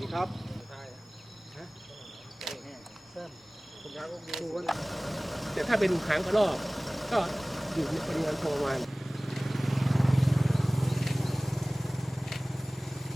ดีครับแต่ถ้าเป็นหางกระรอกก็อยู่ในปริมาณพอประมาณ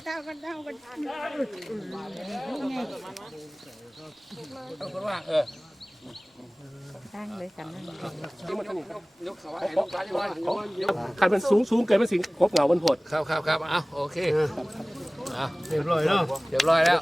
เต้ากันเต้ากันคนว่าเออ ตั้งเลยกันนั่นนี่มันสนิทครับยกเขาไว้ลูกค้าอยู่ว่าคันมันสูงสูงเกินมันสิครบเหงาบนผดครับครับครับเอาโอเคเอาเรียบร้อยเนาะเรียบร้อยแล้ว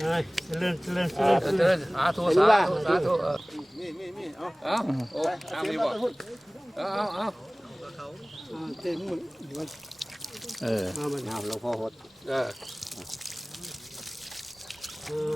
เอ้ยเลื่อนเลื่อนเอเลื่อนอเดินสาธุสาธุสาธุเออนี่นี่นี่เอาเอาโอ้ตามนี้บ่เอาเอาเอาเต็มมือเออเอามันเอาเราพอหดเออ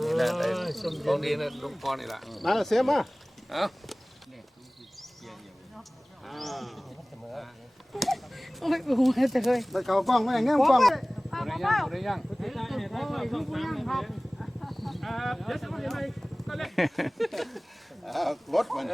นี่แหละได้ของดีนะลุงพรนี่แหละมาเสียมาเอาโอ้ยกูจะเคยไปเก่ากล้องไม่แง่กล้องได้ยังได้ยังเดี๋ยวจะว่ายังไงก็เลยรถมัน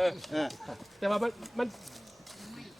แต่ว่ามันมัน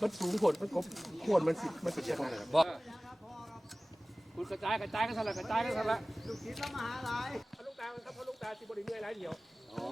มันสูงผลมันครบขวดมันสิมันสิจะขนาดบ่คุณกระจายกระจายกันสั่นละกระจายกันสั่นละลูกตา ครับเพราะลูกตาสิบริเมื่อยหลายเดียว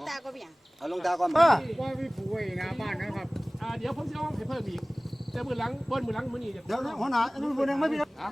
ตาก็เบี่ยงเอาลงตาก่อนว่าพี่ปู่ไอ้นาบ้านนะครับอ่าเดี๋ยวผมจะเอาให้เพิ่มอีกแต่มือหลังบนมือหลังมือนี่เดี๋ยวเดี๋ยวหัวหน้าอันนู้นคนยังไม่มีอะ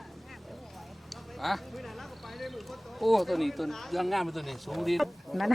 โอ้ตัวนี้ตัวยังงามเป็นตัวนี้สูงดีมัน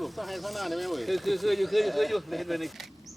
ลูกต้องให้ข้างหน้าได้ไหมเว้ยคือคือคืออยู่คืออยู่คืออยู่เห็นเลยนี่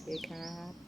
โอเคครับ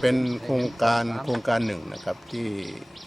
เป็นโครงการโครงการหนึ่งนะครับที่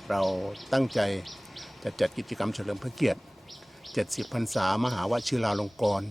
เราตั้งใจจะจัดกิจกรรมเฉลิมพระเกียรติ 70พรรษามหาวชิราลงกรณ์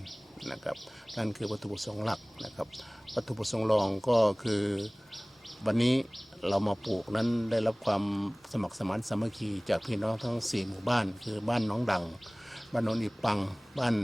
นะครับนั่นคือวัตถุประสงค์หลักนะครับวัตถุประสงค์รองก็คือวันนี้เรามาปลูกนั้นได้รับความสมัครสมานสามัคคีจากพี่น้องทั้ง 4 หมู่บ้าน คือบ้านน้องดัง บ้านโนนอีปัง บ้าน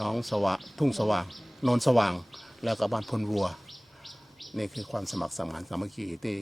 น้องสว่างทุ่งสว่างโนนสว่าง แล้วก็บ้านพลวัว นี่คือความสมัครสมานสามัคคีที่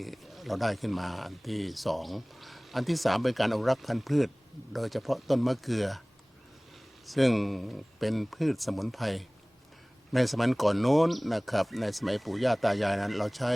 เราได้ขึ้นมาอันที่สองอันที่สามเป็นการอนุรักษ์พันธุ์พืช โดยเฉพาะต้นมะเกลือ ซึ่งเป็นพืชสมุนไพรในสมัยก่อนโน้นนะครับในสมัยปู่ย่าตายายนั้น เราใช้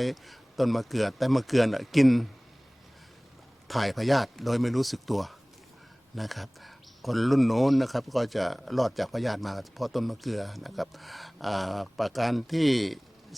ต้นมะเกลือ แต่มะเกลือนกินถ่ายพยาธิโดยไม่รู้สึกตัวนะครับคนรุ่นโน้นนะครับก็จะรอดจากพยาธิมาเพราะต้นมะเกลือนะครับประการที่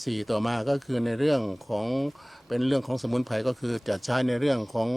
สี่ต่อมาก็คือในเรื่องของเป็นเรื่องของสมุนไพรก็คือจะใช้ในเรื่องของ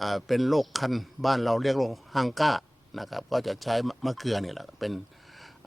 อาเป็นโรคคันบ้านเราเรียกโรคฮังก้านะครับก็จะใช้มะเกลือนี่แหละเป็น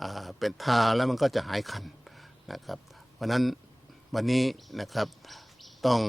อ่าเป็นทาแล้วมันก็จะหายคันนะครับ เพราะนั้นวันนี้นะครับต้อง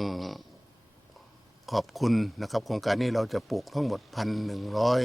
ขอบคุณนะครับ โครงการนี้เราจะปลูกทั้งหมดพันหนึ่งร้อย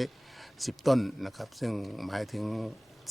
สิบต้นนะครับ ซึ่งหมายถึง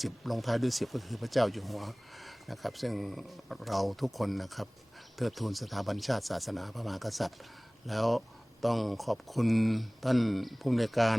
สิบลงท้ายด้วยสิบก็คือพระเจ้าอยู่หัว นะครับ ซึ่งเราทุกคนนะครับเทิดทูนสถาบันชาติศาสนาพระมหากษัตริย์ แล้วต้องขอบคุณท่านผู้อำนวยการ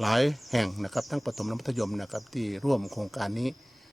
หลายแห่งนะครับ ทั้งประถมและมัธยมนะครับที่ร่วมโครงการนี้